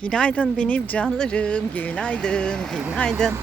Günaydın benim canlarım. Günaydın, günaydın.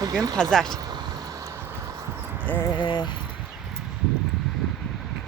Bugün pazar. Ee,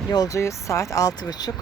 yolcuyuz saat altı buçuk.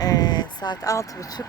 Ee, saat altı buçuk.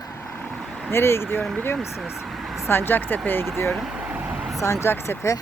Nereye gidiyorum biliyor musunuz? Sancaktepe'ye gidiyorum. Sancaktepe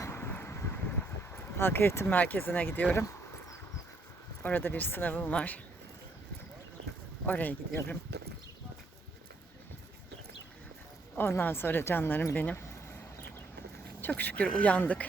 Halk Eğitim Merkezi'ne gidiyorum. Orada bir sınavım var. Oraya gidiyorum. Ondan sonra canlarım benim. Çok şükür uyandık.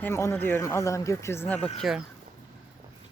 Hem onu diyorum Allah'ım gökyüzüne bakıyorum.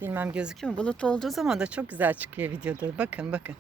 Bilmem gözüküyor mu? Bulut olduğu zaman da çok güzel çıkıyor videoda. Bakın bakın.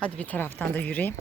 Hadi bir taraftan da yürüyeyim.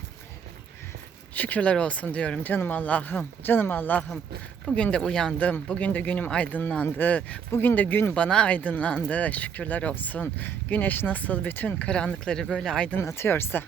Şükürler olsun diyorum canım Allah'ım, canım Allah'ım. Bugün de uyandım, bugün de günüm aydınlandı, bugün de gün bana aydınlandı. Şükürler olsun. Güneş nasıl bütün karanlıkları böyle aydınlatıyorsa,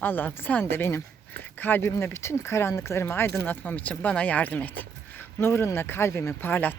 Allah'ım sen de benim kalbimle bütün karanlıklarımı aydınlatmam için bana yardım et. Nurunla kalbimi parlat.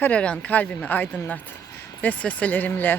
Kararan kalbimi aydınlat. Vesveselerimle,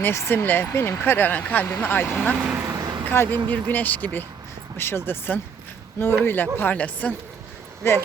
nefsimle benim kararan kalbimi aydınlat. Kalbim bir güneş gibi ışıldasın, nuruyla parlasın ve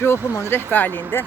ruhumun rehberliğinde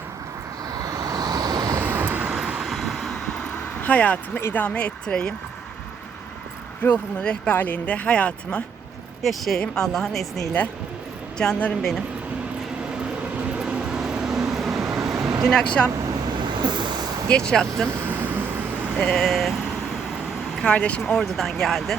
hayatımı idame ettireyim. Ruhumun rehberliğinde hayatımı yaşayayım Allah'ın izniyle. Canlarım benim. Dün akşam geç yattım. Ee, kardeşim Ordu'dan geldi.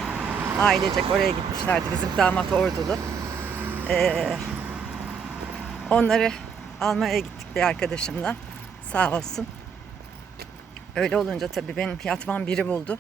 Ailecek oraya gitmişlerdi. Bizim damat Ordulu. Ee, onları almaya gittik bir arkadaşımla. Sağ olsun. Öyle olunca tabii benim yatmam biri buldu.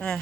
Ee,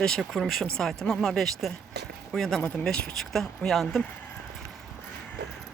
beşe kurmuşum saatimi ama beşte uyanamadım. Beş buçukta uyandım.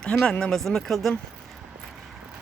Hemen namazımı kıldım.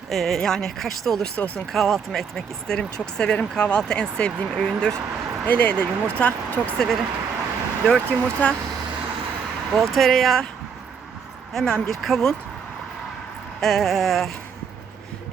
Ee, yani kaçta olursa olsun kahvaltımı etmek isterim. Çok severim kahvaltı en sevdiğim öğündür. Hele hele yumurta çok severim. Dört yumurta, bol tereyağı, hemen bir kavun. Ee,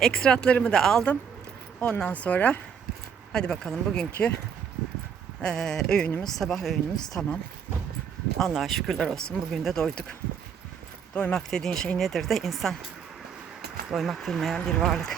ekstratlarımı da aldım. Ondan sonra hadi bakalım bugünkü e, öğünümüz, sabah öğünümüz tamam. Allah'a şükürler olsun bugün de doyduk. Doymak dediğin şey nedir de insan. Doymak bilmeyen bir varlık.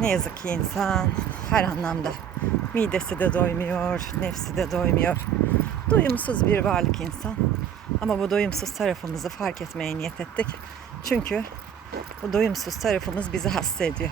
Ne yazık ki insan her anlamda midesi de doymuyor, nefsi de doymuyor. Doyumsuz bir varlık insan. Ama bu doyumsuz tarafımızı fark etmeye niyet ettik. Çünkü bu doyumsuz tarafımız bizi hasta ediyor.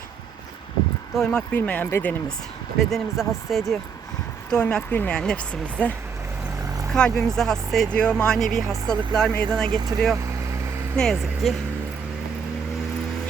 Doymak bilmeyen bedenimiz bedenimizi hasta ediyor. Doymak bilmeyen nefsimizi kalbimizi hasta ediyor. Manevi hastalıklar meydana getiriyor. Ne yazık ki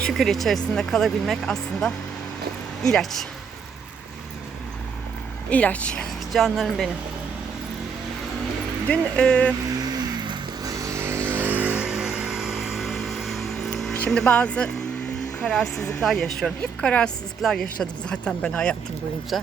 şükür içerisinde kalabilmek aslında ilaç. İlaç. Canlarım benim. Dün e, şimdi bazı kararsızlıklar yaşıyorum. Hep kararsızlıklar yaşadım zaten ben hayatım boyunca.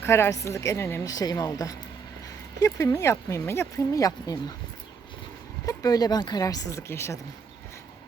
Kararsızlık en önemli şeyim oldu. Yapayım mı yapmayayım mı? Yapayım mı yapmayayım mı? Hep böyle ben kararsızlık yaşadım.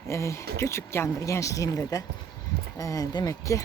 Ee, küçükken de gençliğimde de ee, demek ki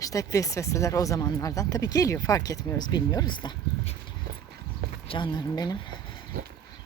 işte hep vesveseler o zamanlardan. Tabii geliyor fark etmiyoruz bilmiyoruz da. Canlarım benim.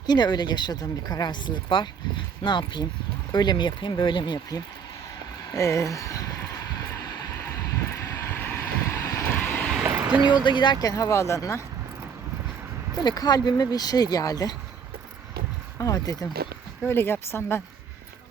Yine öyle yaşadığım bir kararsızlık var. Ne yapayım? Öyle mi yapayım, böyle mi yapayım? Ee, dün yolda giderken havaalanına böyle kalbime bir şey geldi. Aa dedim, böyle yapsam ben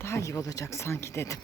daha iyi olacak sanki dedim.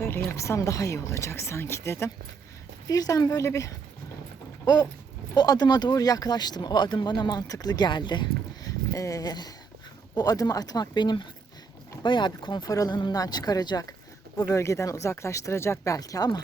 Böyle yapsam daha iyi olacak sanki dedim. Birden böyle bir o o adıma doğru yaklaştım. O adım bana mantıklı geldi. Ee, o adımı atmak benim bayağı bir konfor alanımdan çıkaracak. Bu bölgeden uzaklaştıracak belki ama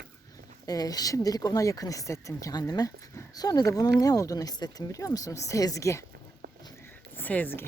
e, şimdilik ona yakın hissettim kendimi. Sonra da bunun ne olduğunu hissettim biliyor musunuz? Sezgi. Sezgi.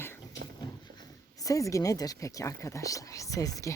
Sezgi nedir peki arkadaşlar? Sezgi.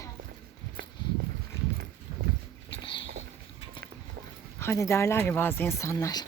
Hani derler ya bazı insanlar.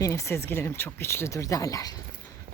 Benim sezgilerim çok güçlüdür derler.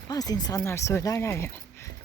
Bazı insanlar söylerler ya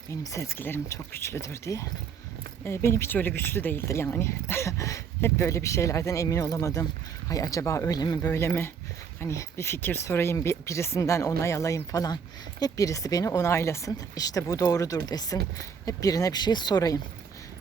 benim sezgilerim çok güçlüdür diye. Ee, benim hiç öyle güçlü değildi yani. Hep böyle bir şeylerden emin olamadım. Ay acaba öyle mi böyle mi? Hani bir fikir sorayım, bir, birisinden onay alayım falan. Hep birisi beni onaylasın. İşte bu doğrudur desin. Hep birine bir şey sorayım.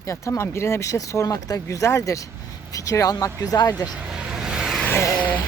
Ya tamam birine bir şey sormak da güzeldir. Fikir almak güzeldir. Ee,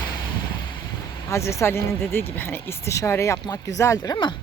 Hazreti Ali'nin dediği gibi hani istişare yapmak güzeldir ama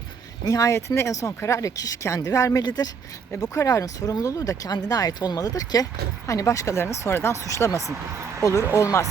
nihayetinde en son kararı kişi kendi vermelidir ve bu kararın sorumluluğu da kendine ait olmalıdır ki hani başkalarını sonradan suçlamasın. Olur olmaz.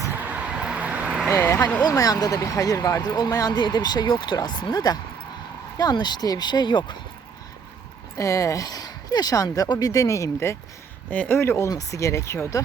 Ee, hani olmayanda da bir hayır vardır. Olmayan diye de bir şey yoktur aslında da. Yanlış diye bir şey yok. Ee, yaşandı. O bir deneyimdi. Ee, öyle olması gerekiyordu.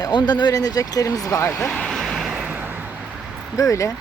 Ee, ondan öğreneceklerimiz vardı. Böyle.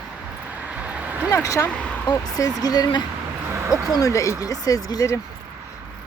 Dün akşam o sezgilerimi, o konuyla ilgili sezgilerim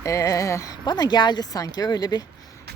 ee, bana geldi sanki. Öyle bir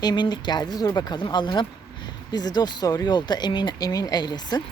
eminlik geldi. Dur bakalım Allah'ım bizi dost doğru yolda emin emin eylesin.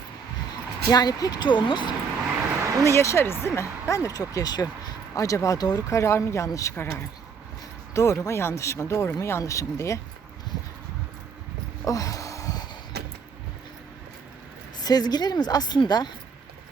Yani pek çoğumuz bunu yaşarız değil mi? Ben de çok yaşıyorum. Acaba doğru karar mı yanlış karar mı? Doğru mu yanlış mı? Doğru mu yanlış mı diye. Oh. Sezgilerimiz aslında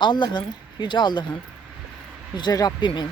Allah'ın, Yüce Allah'ın, Yüce Rabbimin,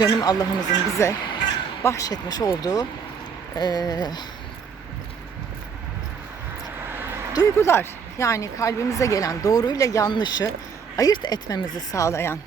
canım Allah'ımızın bize bahşetmiş olduğu eee duygular yani kalbimize gelen doğruyla yanlışı ayırt etmemizi sağlayan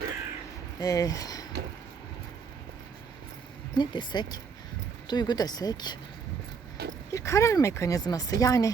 eee, ne desek duygu desek bir karar mekanizması yani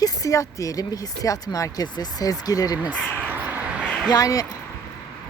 hissiyat diyelim bir hissiyat merkezi sezgilerimiz. Yani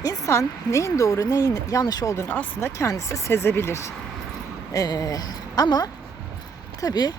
insan neyin doğru neyin yanlış olduğunu aslında kendisi sezebilir Eee, ama tabii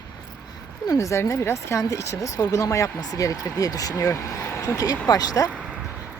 bunun üzerine biraz kendi içinde sorgulama yapması gerekir diye düşünüyorum. Çünkü ilk başta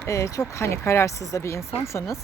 e, çok hani kararsız da bir insansanız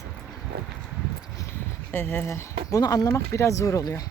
e, bunu anlamak biraz zor oluyor.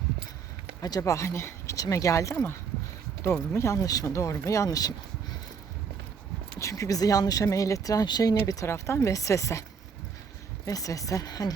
Acaba hani içime geldi ama doğru mu yanlış mı doğru mu yanlış mı? Çünkü bizi yanlışa meylettiren şey ne bir taraftan? Vesvese. Vesvese. Hani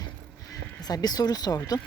mesela bir soru sordun.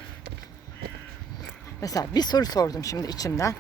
Mesela bir soru sordum şimdi içimden.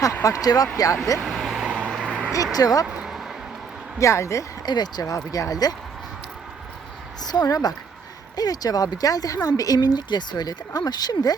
Hah bak cevap geldi. İlk cevap geldi. Evet cevabı geldi. Sonra bak. Evet cevabı geldi. Hemen bir eminlikle söyledim. Ama şimdi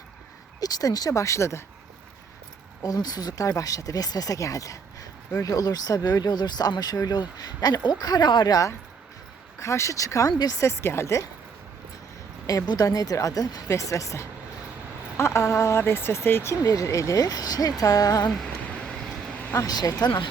içten içe başladı. Olumsuzluklar başladı. Vesvese geldi. Böyle olursa böyle olursa ama şöyle olur. Yani o karara karşı çıkan bir ses geldi. E, bu da nedir adı? Vesvese. Aa vesveseyi kim verir Elif? Şeytan. Ah şeytan ah.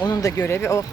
Onun da görevi o.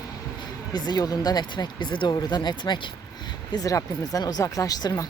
Bizi yolundan etmek, bizi doğrudan etmek. Bizi Rabbimizden uzaklaştırmak.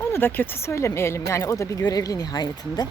Onu da kötü söylemeyelim. Yani o da bir görevli nihayetinde.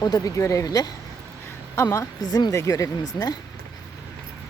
O da bir görevli. Ama bizim de görevimiz ne?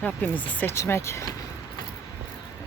Rabbimizi seçmek.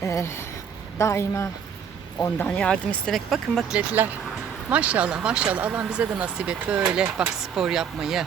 Ee, daima ondan yardım istemek. Bakın bak lediler. Maşallah maşallah Allah bize de nasip et böyle bak spor yapmayı.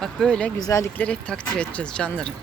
Bak böyle güzellikleri hep takdir edeceğiz canlarım.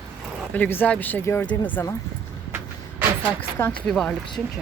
Böyle güzel bir şey gördüğümüz zaman insan kıskanç bir varlık çünkü.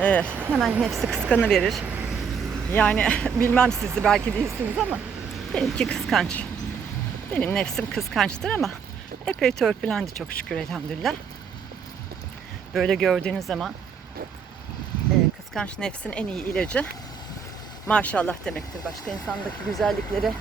Ee, hemen nefsi kıskanı verir. Yani bilmem sizi belki değilsiniz ama benimki kıskanç. Benim nefsim kıskançtır ama epey törpülendi çok şükür elhamdülillah. Böyle gördüğünüz zaman e, kıskanç nefsin en iyi ilacı maşallah demektir. Başka insandaki güzellikleri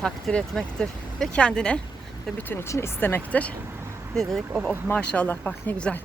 takdir etmektir ve kendine ve bütün için istemektir. Dedik oh oh maşallah bak ne güzel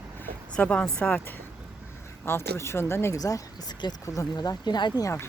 sabahın saat altı buçuğunda ne güzel bisiklet kullanıyorlar. Günaydın yavrum.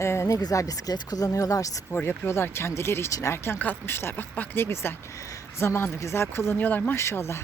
Ee, ne güzel bisiklet kullanıyorlar, spor yapıyorlar kendileri için erken kalkmışlar. Bak bak ne güzel. Zamanı güzel kullanıyorlar maşallah.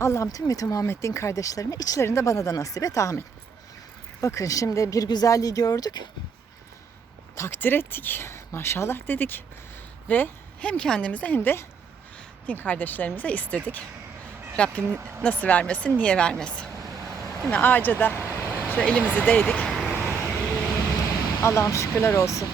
Allah'ım tüm Mütü Muhammed din kardeşlerime içlerinde bana da nasip et amin. Bakın şimdi bir güzelliği gördük takdir ettik. Maşallah dedik. Ve hem kendimize hem de din kardeşlerimize istedik. Rabbim nasıl vermesin, niye vermesin? Değil mi? Ağaca da şu elimizi değdik. Allah'ım şükürler olsun.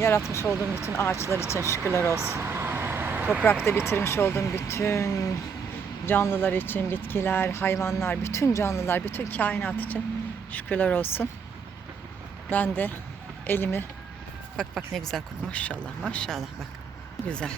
Yaratmış olduğum bütün ağaçlar için şükürler olsun. Toprakta bitirmiş olduğum bütün canlılar için, bitkiler, hayvanlar, bütün canlılar, bütün kainat için şükürler olsun. Ben de elimi Bak bak ne güzel kokuyor. Maşallah maşallah bak. Güzel.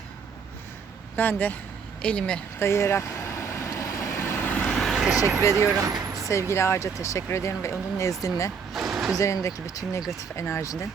Ben de elimi dayayarak teşekkür ediyorum. Sevgili ağaca teşekkür ediyorum ve onun nezdinde üzerindeki bütün negatif enerjinin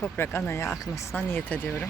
toprak anaya akmasına niyet ediyorum.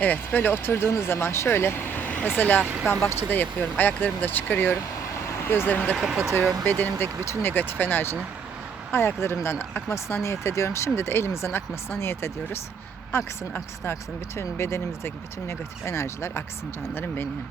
Evet böyle oturduğunuz zaman şöyle mesela ben bahçede yapıyorum. Ayaklarımı da çıkarıyorum. Gözlerimi de kapatıyorum. Bedenimdeki bütün negatif enerjinin ayaklarımdan akmasına niyet ediyorum. Şimdi de elimizden akmasına niyet ediyoruz. Aksın, aksın, aksın. Bütün bedenimizdeki bütün negatif enerjiler aksın canlarım benim.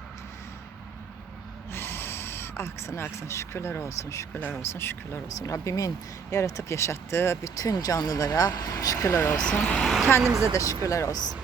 Aksın, aksın. Şükürler olsun, şükürler olsun, şükürler olsun. Rabbimin yaratıp yaşattığı bütün canlılara şükürler olsun. Kendimize de şükürler olsun.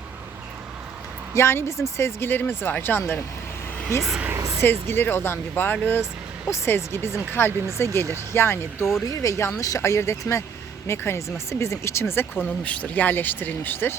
Yani bizim sezgilerimiz var canlarım. Biz sezgileri olan bir varlığız. O sezgi bizim kalbimize gelir. Yani doğruyu ve yanlışı ayırt etme mekanizması bizim içimize konulmuştur, yerleştirilmiştir.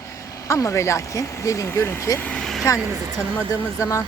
Ama ve lakin gelin görün ki kendimizi tanımadığımız zaman,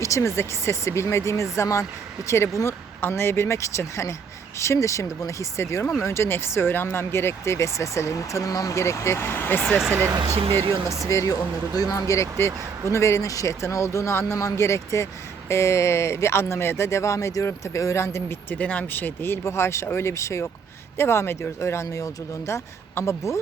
içimizdeki sesi bilmediğimiz zaman bir kere bunu anlayabilmek için hani şimdi şimdi bunu hissediyorum ama önce nefsi öğrenmem gerekti, vesveselerimi tanımam gerekti, vesveselerimi kim veriyor, nasıl veriyor onları duymam gerekti, bunu verenin şeytan olduğunu anlamam gerekti Ee, ve anlamaya da devam ediyorum. Tabii öğrendim bitti denen bir şey değil bu haşa öyle bir şey yok. Devam ediyoruz öğrenme yolculuğunda ama bu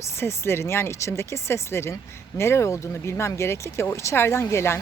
seslerin yani içimdeki seslerin neler olduğunu bilmem gerekli ki o içeriden gelen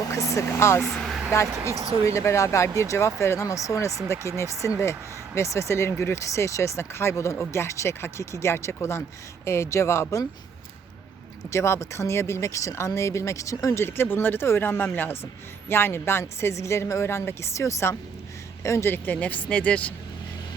o kısık, az, belki ilk soruyla beraber bir cevap veren ama sonrasındaki nefsin ve vesveselerin gürültüsü içerisinde kaybolan o gerçek, hakiki gerçek olan e, cevabın cevabı tanıyabilmek için, anlayabilmek için öncelikle bunları da öğrenmem lazım. Yani ben sezgilerimi öğrenmek istiyorsam öncelikle nefs nedir,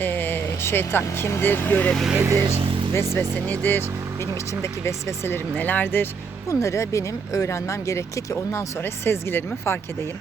e, şeytan kimdir, görevi nedir, vesvese nedir, benim içimdeki vesveselerim nelerdir? Bunları benim öğrenmem gerekli ki ondan sonra sezgilerimi fark edeyim,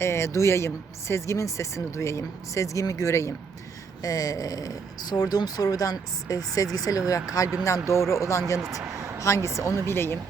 e, duyayım, sezgimin sesini duyayım, sezgimi göreyim. E, sorduğum sorudan e, sezgisel olarak kalbimden doğru olan yanıt hangisi onu bileyim.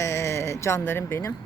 E, canlarım benim.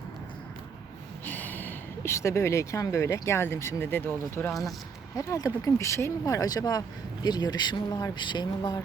İşte böyleyken böyle geldim şimdi Dedeoğlu durağına. Herhalde bugün bir şey mi var acaba? Bir yarış mı var, bir şey mi var?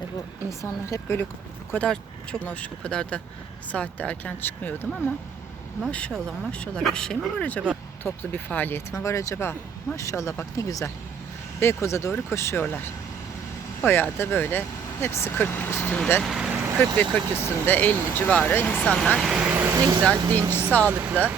E bu insanlar hep böyle bu kadar çok hoş, bu kadar da saatte erken çıkmıyordum ama maşallah maşallah bir şey mi var acaba? Toplu bir faaliyet mi var acaba? Maşallah bak ne güzel. Beykoz'a doğru koşuyorlar. Bayağı da böyle hepsi 40 üstünde. 40 ve 40 üstünde 50 civarı insanlar ne güzel dinç, sağlıklı.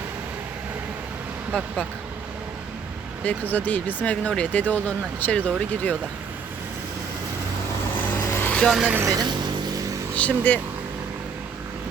Bak bak. Beykoz'a değil bizim evin oraya Dedeoğlu'nun içeri doğru giriyorlar. Canlarım benim. Şimdi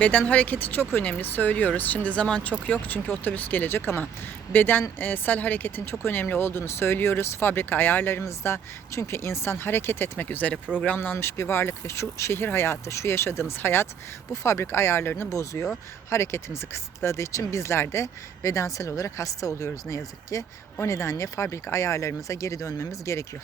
beden hareketi çok önemli söylüyoruz. Şimdi zaman çok yok çünkü otobüs gelecek ama bedensel hareketin çok önemli olduğunu söylüyoruz fabrika ayarlarımızda. Çünkü insan hareket etmek üzere programlanmış bir varlık ve şu şehir hayatı, şu yaşadığımız hayat bu fabrika ayarlarını bozuyor. Hareketimizi kısıtladığı için bizler de bedensel olarak hasta oluyoruz ne yazık ki. O nedenle fabrika ayarlarımıza geri dönmemiz gerekiyor.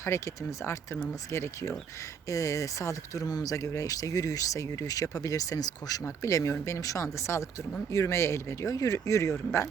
Hareketimizi arttırmamız gerekiyor. Ee, sağlık durumumuza göre işte yürüyüşse yürüyüş yapabilirseniz koşmak bilemiyorum. Benim şu anda sağlık durumum yürümeye el veriyor. Yürü- yürüyorum ben.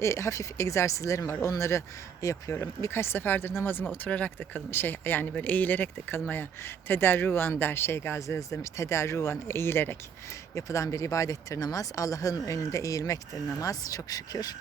Ee, hafif egzersizlerim var. Onları yapıyorum. Birkaç seferdir namazıma oturarak da kıl şey yani böyle eğilerek de kılmaya tederruan der şey Gazi Özdemir. Tederruan eğilerek yapılan bir ibadettir namaz. Allah'ın önünde eğilmektir namaz. Çok şükür.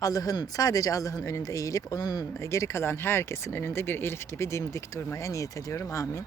Allah'ın sadece Allah'ın önünde eğilip onun geri kalan herkesin önünde bir elif gibi dimdik durmaya niyet ediyorum. Amin.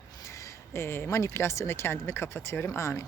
E, manipülasyona kendimi kapatıyorum. Amin.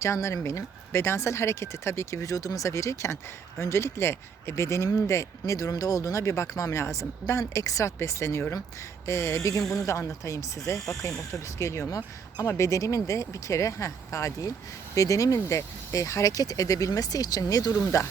Canlarım benim. Bedensel hareketi tabii ki vücudumuza verirken öncelikle e, bedenimin de ne durumda olduğuna bir bakmam lazım. Ben ekstrat besleniyorum. Ee, bir gün bunu da anlatayım size. Bakayım otobüs geliyor mu? Ama bedenimin de bir kere, heh, daha değil. Bedenimin de e, hareket edebilmesi için ne durumda?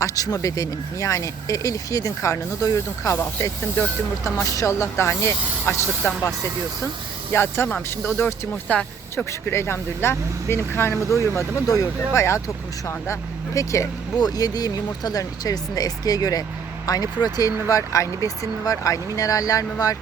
Aç mı bedenim? Yani e, Elif yedin karnını doyurdun kahvaltı ettim. Dört yumurta maşallah daha ne açlıktan bahsediyorsun? Ya tamam şimdi o dört yumurta çok şükür elhamdülillah benim karnımı doyurmadı mı doyurdu. Bayağı tokum şu anda. Peki bu yediğim yumurtaların içerisinde eskiye göre aynı protein mi var, aynı besin mi var, aynı mineraller mi var,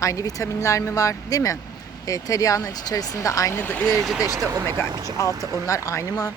aynı vitaminler mi var değil mi? E, tereyağının içerisinde aynı derecede işte omega 3, 6 onlar aynı mı?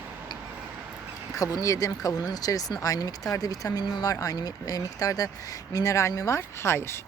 Kavunu yedim. Kavunun içerisinde aynı miktarda vitamin mi var? Aynı e, miktarda mineral mi var? Hayır.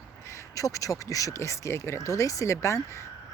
Çok çok düşük eskiye göre. Dolayısıyla ben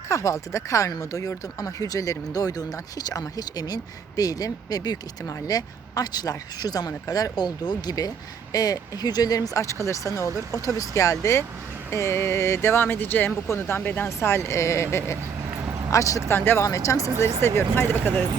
Kahvaltıda karnımı doyurdum ama hücrelerimin doyduğundan hiç ama hiç emin değilim ve büyük ihtimalle açlar şu zamana kadar olduğu gibi. E, hücrelerimiz aç kalırsa ne olur? Otobüs geldi. E, devam edeceğim bu konudan bedensel e, açlıktan devam edeceğim. Sizleri seviyorum. Haydi bakalım.